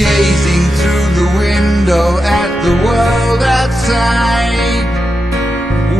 Gazing through the window at the world outside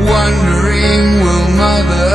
Wondering will mother